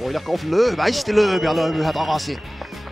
Poljakov lööb, hästi lööb ja lööb ühe tagasi.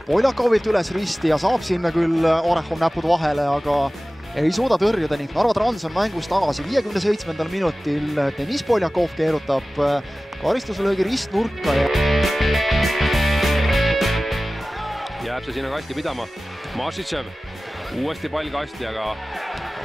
Poljakovilt üles risti ja saab sinna küll Orehov näpud vahele, aga ei suuda tõrjuda ning Narva Trans on mängus tagasi. viiekümne seitsmendal minutil Deniss Poljakov keerutab karistuslöögi ristnurka ja jääb see sinna kasti pidama. Mašitšev, uuesti pall kasti, aga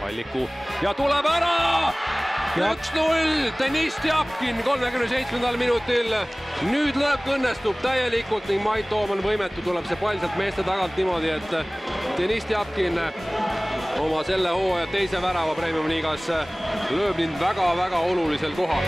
Valliku ja tuleb ära! üks-null, Deniss Tjapkin kolmekümne seitsmendal minutil. nüüd lõõk õnnestub täielikult ning Mait Toom on võimetu, tuleb see pall sealt meeste tagant niimoodi, et Deniss Tjapkin oma selle hooaja teise värava Premium-liigas lööb mind väga-väga olulisel kohal.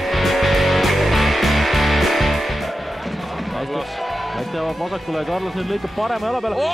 hästi avab vasakule, Carlsen lõikab parema jala peale. oi,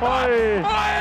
oi,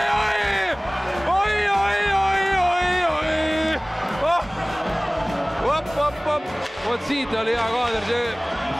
vot siit oli hea kaader, see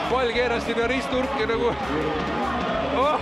pall keeras sinna ristnurki nagu oh.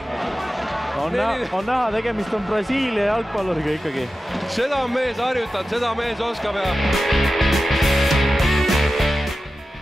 on näha, on näha, tegemist on Brasiilia jalgpalluriga ikkagi. seda on mees harjutanud, seda mees oskab ja.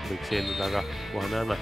võiks eeldada, aga kohe näeme.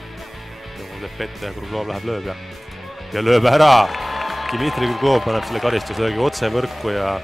Nagu teeb pette ja Kruglov läheb lööb ja, ja lööb ära. Dmitri Kruglov paneb selle karistuslöögi otse võrku ja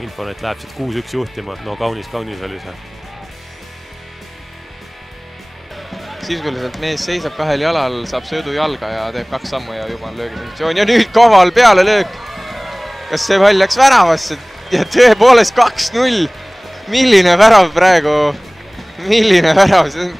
Infonet läheb siit kuus-üks juhtima, no kaunis, kaunis oli see sisuliselt mees seisab kahel jalal, saab söödu jalga ja teeb kaks sammu ja juba on löögipositsioon ja nüüd Koval pealelöök. kas see pall läks väravasse ja tõepoolest kaks-null. milline värav praegu, milline värav, see on.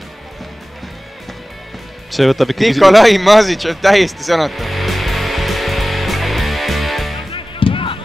see võtab ikkagi. Nikolai Masitšev täiesti sõnatu.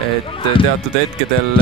et teatud hetkedel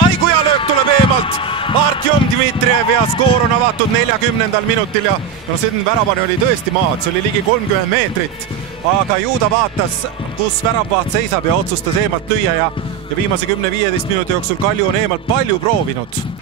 Aiguja löök tuleb eemalt Artjom Dmitrijev ja skoor on avatud neljakümnendal minutil ja no see väravani oli tõesti maad, see oli ligi kolmkümmend meetrit. aga ju ta vaatas, kus väravvaht seisab ja otsustas eemalt lüüa ja, ja viimase kümne-viieteist minuti jooksul Kalju on eemalt palju proovinud